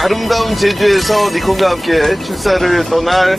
아름다운 제주에서 니콘과 함께 출사를 떠날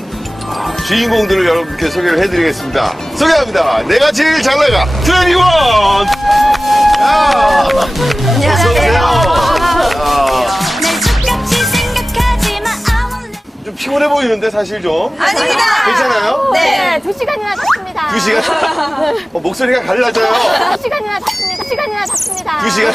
주인공들을 여러분께 소개를 해드리겠습니다. 소개합니다. 내가 제일 잘 나가 21! 야! 어서오세요. 날 똑같이 생각하지 마 I won't let 좀 피곤해 보이는데 사실 좀. 아닙니다. 괜찮아요? 네. 두 시간이나 잤습니다. 두 시간? 어, 목소리가 갈라져요. 두 시간이나 잤습니다. 두 시간이나 잤습니다. 두 시간?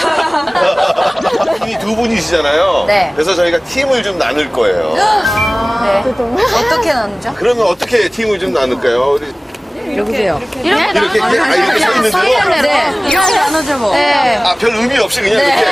팀이 두 분이시잖아요. 네. 그래서 저희가 팀을 좀 나눌 거예요. 어떻게 나누죠? 그러면 어떻게 팀을 좀 나눌까요? 우리 여보세요. 이렇게 이렇게, 이렇게, 아, 이렇게 서 있는 대로? 네. 이렇게 나누죠 뭐. 네. 아, 별 의미 없이 그냥 이렇게.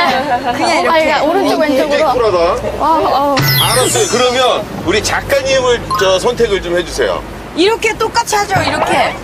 그냥 아, 이렇게. 이게 오른쪽 굉장히 왼쪽으로. 쿨하다. 어, 어. 알았어요. 그러면 우리 작가님을 저 선택을 좀 해주세요. 이렇게 똑같이 하죠. 이렇게.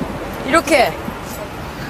이렇게.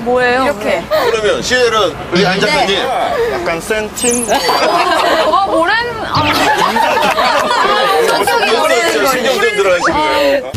뭐예요? 이렇게. 그러면 시엘은 우리 안 작가님. 약간 센 팀? 어, 모란. 어. 이거는 저 신경 좀 들어가시는 거예요.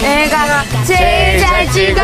내가 제일 잘 찍어.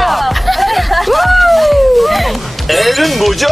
L은 뭐죠?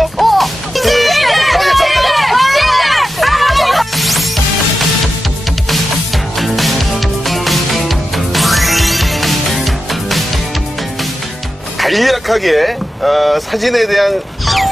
간략하게 어, 사진에 대한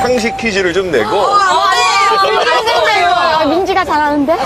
상식 퀴즈를 좀 내고 아, 민지가 잘하는데?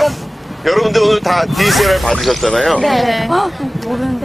여러분들 오늘 다 DSLR 받으셨잖아요. 네.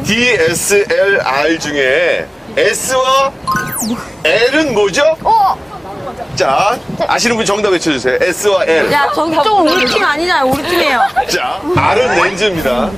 DSLR 중에 S와 L은 뭐죠? 어. 자, 아시는 분 정답 외쳐주세요. S와 L. 야, 저기 좀 우리 팀 아니잖아요. 우리 팀이에요. 자, R은 렌즈입니다.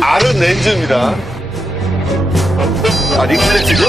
R은 렌즈입니다. 아, 링플렉스죠?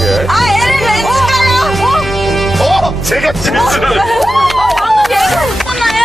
예. 아, 얘를 렌즈가요. 어! 제가 실수! 방금 얘기했잖아요.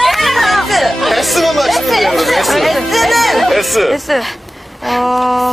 렌즈. S만 맞추면 돼요, S. S는 S. S.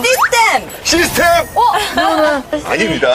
시스템. 시스템! 아닙니다.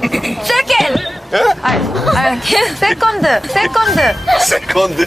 세컨드. 예? 아니, 세컨드. 세컨드. 세컨드.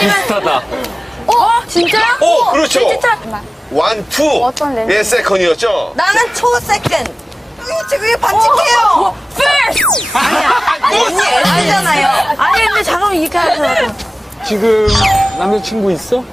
비슷하다. 어? 진짜요? 어, 그렇죠. 디지털. 원, 투. 어떤 렌즈? 예, 세컨이었죠? 나는 초 세컨드. 그게 반칙해요. first. 아니야. 아니, 언니 S잖아요. 아니, 근데 잠깐만 이렇게 하셔서. 지금 남자친구 있어?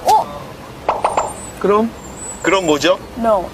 그럼 그럼 뭐죠? No.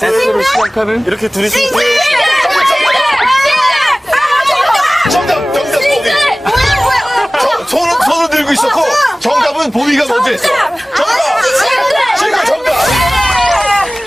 S로 시작하는 이렇게 둘이 싱 정답, 정답, 보비. 뭐야, 뭐야. 저, 손을, 손을 들고 있었고, 정답은 보비가 먼저 했어. 정답! 지금 정답!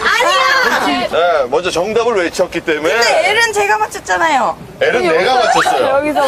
아니야. 네, 먼저 정답을 외쳤기 때문에 근데 L은 제가 맞췄잖아요. L은 내가 맞췄어요. 여기서.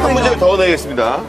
한 문제를 더 내겠습니다.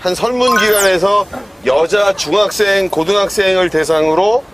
한 설문기관에서 여자 중학생, 고등학생을 대상으로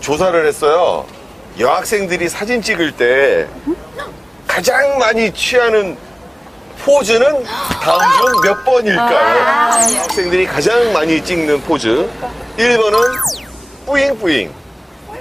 조사를 했어요. 여학생들이 사진 찍을 때 가장 많이 취하는 포즈는 다음 중 몇 번일까요? 학생들이 가장 많이 찍는 포즈. 1번은 뿌잉뿌잉.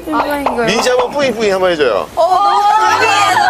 민지 한번 뿌잉뿌잉 한번 해줘요. 어, 우리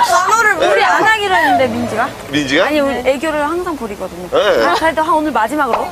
단어를 네. 우리 안 하기로 했는데, 민지가? 민지가? 아니, 우리 애교를 항상 부리거든요. 네. 그래도 한 오늘 마지막으로.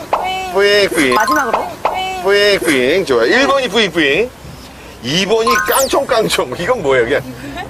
뿌잉뿌잉. 마지막으로. 뿌잉뿌잉. 좋아요. 1번이 뿌잉뿌잉. 2번이 깡총깡총. 이건 뭐예요? 그냥,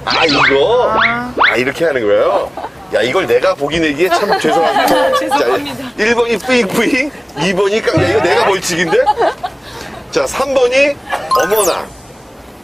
아, 이거? 아, 이렇게 하는 거예요? 야, 이걸 내가 보기 내기에 참 죄송합니다. 죄송합니다. 1번이 뿌잉뿌잉. 2번이 깡, 야, 이거 내가 벌칙인데? 자, 3번이 어머나.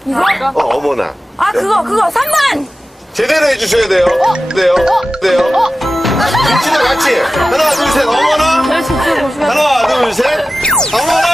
어, 어머나. 아, 그거, 그거, 3번! 제대로 해주셔야 돼요. 돼요. 돼요. 진짜 같이. 하나, 둘, 셋. 어머나. 하나, 둘, 셋. 어머나.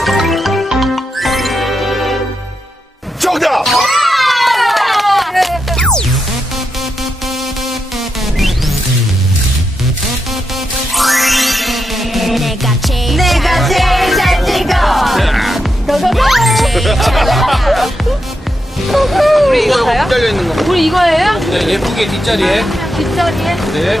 우리 이거 가요? 달려 있는 거. 우리 이거예요? 네, 예쁘게 뒷자리에. 뒷자리에? 네.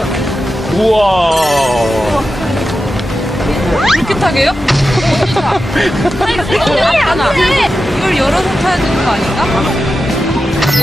우와. 이렇게 타게요? 아니, 안 돼! 이걸 열어서 타야 되는 거 아닌가?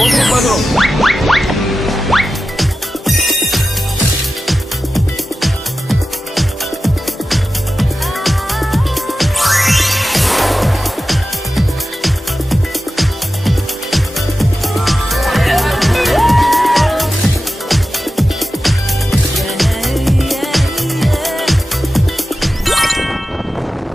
어디 빠져?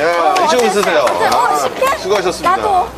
야, 이쪽으로 쓰세요. 아, 수고하셨습니다. 나도.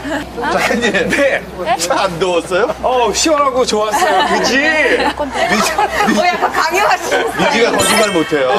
작가님, 네. 차 안 더웠어요? 어 시원하고 좋았어요 그지? 미지, 어, 약간 강요하시는. 미지가 거짓말 못해요.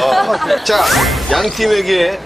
자, 양 팀에게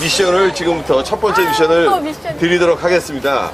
미션을 지금부터 첫 번째 미션을 드리도록 하겠습니다.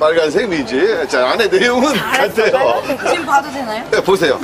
빨간색 미지. 자, 안에 내용은 같아요. 지금 봐도 되나요? 네, 보세요.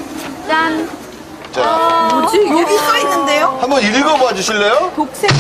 짠. 자, 뭐지? 여기 써 있는데요? 한번 읽어봐 주실래요? 독새끼.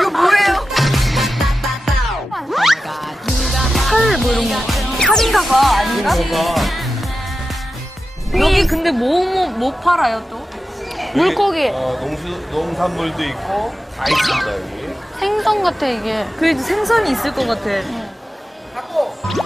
이거 뭐예요? 칼, 뭐 이런 거. 칼인가 봐, 아닌가? 여기 근데 뭐, 뭐, 뭐 팔아요, 또? 물고기. 어, 농수, 농산물도 있고 다 있습니다, 여기. 생선 같아, 이게. 그래도 생선이 있을 것 같아. 저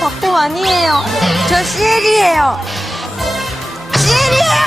박봉 아니에요. 저 CL이에요. CL이에요!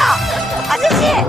아저씨!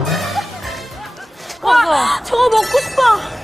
와, 저거 먹고 싶어.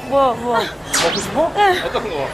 뭐야, 뭐야. 먹고 싶어? 네. 어떤 거?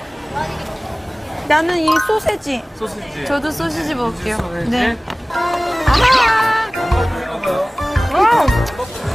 나는 이 소세지. 소시지 저도 소시지 먹을게요. 소시지? 네.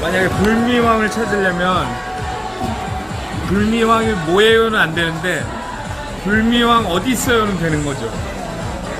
만약에 불미왕을 찾으려면 불미왕이 뭐예요는 안 되는데 불미왕 어디 있어요는 되는 거죠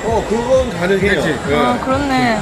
어, 그건 가능해요. 그렇지? 아, 그렇네.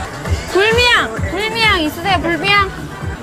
불미양. 불미양 있으세요, 불미양?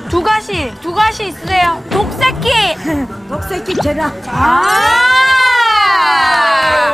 두 가시. 두 가시 있으세요? 독새끼. 녹색이 제라. 아!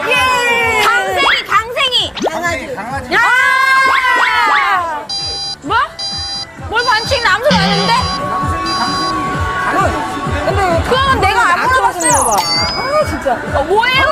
예! 강생이, 강생이. 강아지. 강아지 야! 뭐? 뭘 반칙 남소 나는데? 그건 내가 안 물어봤어요. 아, 진짜. 어, 뭐예요?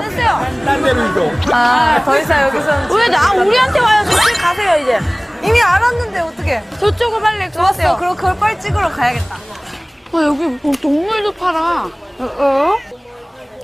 안 했어요. 딴 데로 이동 아, 더 이상 여기서는. 왜 나 우리한테 와요? 저쪽 가세요 이제. 이미 알았는데, 어떻게. 저쪽을 빨리 좋았어. 가세요. 그럼 그걸 빨리 찍으러 가야겠다. 아, 여기 뭐 동물도 팔아. 어?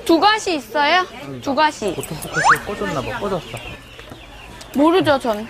두 가시 있어요? 두 가시. 보통 포커스 꺼졌나 봐 꺼졌어 모르죠, 전.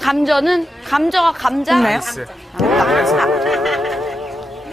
감저는? 감저가 감자? 나이스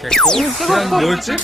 됐고 그다음 뭐였지?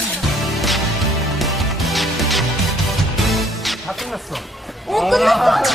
다 끝났어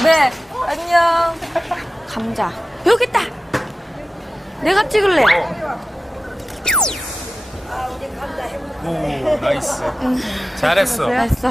네. 안녕. 감자. 여기 있다. 내가 찍을래. 오 nice 잘했어 알았어.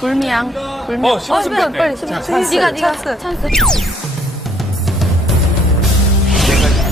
불미양. 불미양. 어 신호등 빨리, 뺐네 빨리. 자, 찬스. 네가 네가 찬스. 찬스.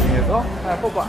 중에서 하나 뽑아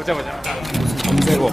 보자 보자 검색어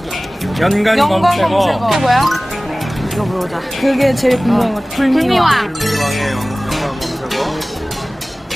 연간, 연관 검색어, 검색어. 그게 뭐야? 그게 제일 궁금한 것 같아. 불미왕. 왕의 연간 검색어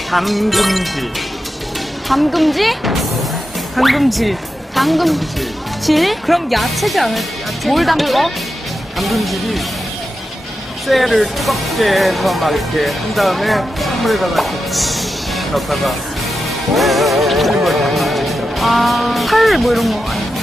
담금지 담금지? 당금질. 당금질? 그럼 야채지 않을, 야채. 뭘 담궈? 담금질이 쇠를 뜨겁게 해서 막 이렇게 한 다음에 찬물에다가 이렇게 치 넣다가 아, 칼 뭐 이런 거 아닌가?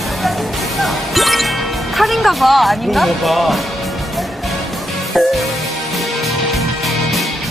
칼인가 봐, 아닌가? 뭐가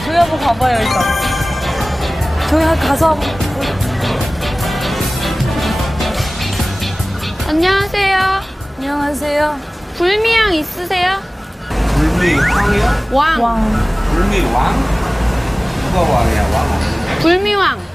저희 한번 가봐요, 일단. 저희 한 가서 한번. 안녕하세요. 안녕하세요. 불미양 있으세요? 불미왕이요? 왕. 왕. 불미 왕? 누가 왕이야, 왕? 아니야? 불미왕.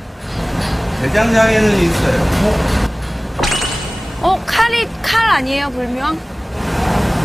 대장장에는 있어요. 어, 칼이, 칼 아니에요, 불미왕?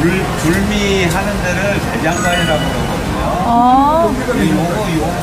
불, 불미 하는 데를 대장장이라고 그러거든요. 아. 요거, 요거, 요거.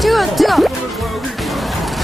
찍어, 찍어.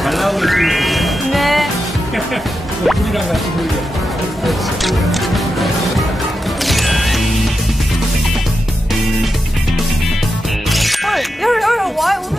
잘 나오고 있습니다. 네. 불이랑 같이 보이죠 어, 열, 열, 와, 오는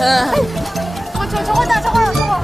어, 저, 저거다, 저거다, 저거.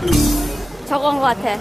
저건 것 같아.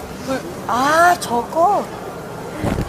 아, 저거.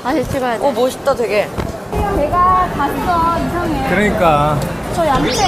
다시 찍어야 돼. 어, 멋있다, 되게. 제가 봤어, 이상해. 그러니까 저 얌체.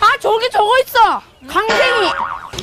아, 저기 저거 있어! 강생이!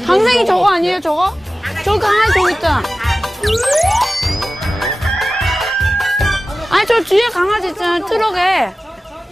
강생이 저거 아니에요, 저거? 저기 강아지 저기 있잖아. 아니, 저 뒤에 강아지 있잖아, 트럭에.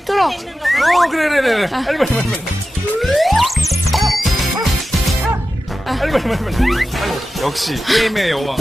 트럭. 어 그래 그래 그래. 빨리 빨리 빨리 빨리. 빨리 빨리 빨리 빨리. 빨리. 역시 게임의 여왕.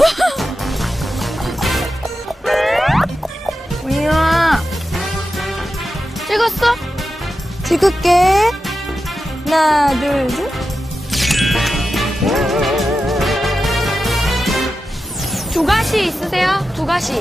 우리야 찍었어? 찍을게. 하나, 둘, 셋. 두 가시 있으세요? 두 가시.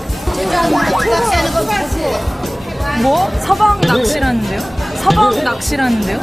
뭐? 서방 낚시라는데요? 서방 낚시라는데요?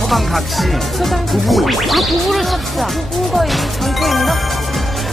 서방 각시. 아, 부부를 쳤다. 부부가 이 장소에 있나?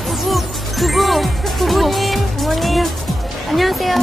부부, 부부, 부부님, 부모님. 안녕하세요.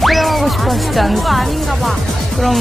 촬영하고 싶어 하시지 않으세요? 부부가 아닌가 봐. 그럼,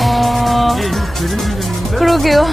어, 힘 들들들는데 그러게요.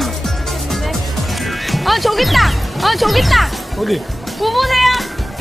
아, 저기 있다. 아, 저기 있다. 어디? 부부세요?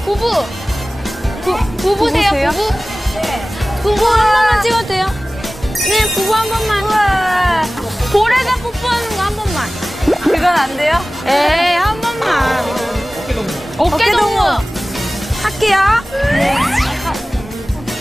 부부. 부, 부부세요, 부부세요? 부부? 부부 한 번만 찍어도 돼요? 네, 부부 한 번만. 볼에다 뽀뽀하는 거 한 번만. 그건 안 돼요? 에이, 한 번만. 어깨 동무. 할게요.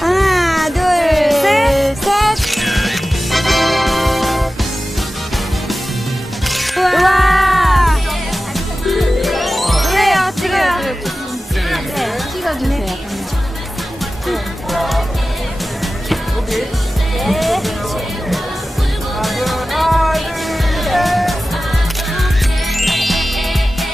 하나, 둘, 셋. 셋.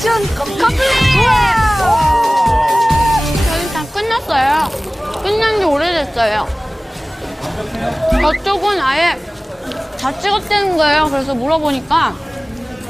미션 커플링! 저희 다 끝났어요. 끝난 지 오래됐어요. 저쪽은 아예 다 찍었다는 거예요. 그래서 물어보니까.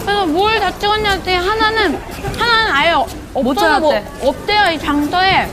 그래서 뭘 다 찍었냐 했더니 하나는, 하나는 아예 없어서 뭐. 없대요. 이 장소에.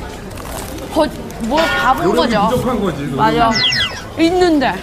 거, 뭘 봐본 노력이 거죠. 부족한 거지. 맞아. 있는데.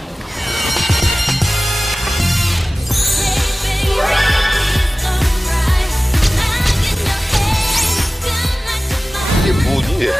뭐니?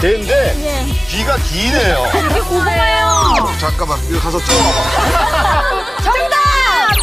걔인데 귀가 기네요. 이게 고구마예요. 잠깐만 이거 가서 찍어봐봐. 정답!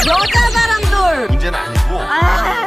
여자 바람돌. 문제는 아니고 아,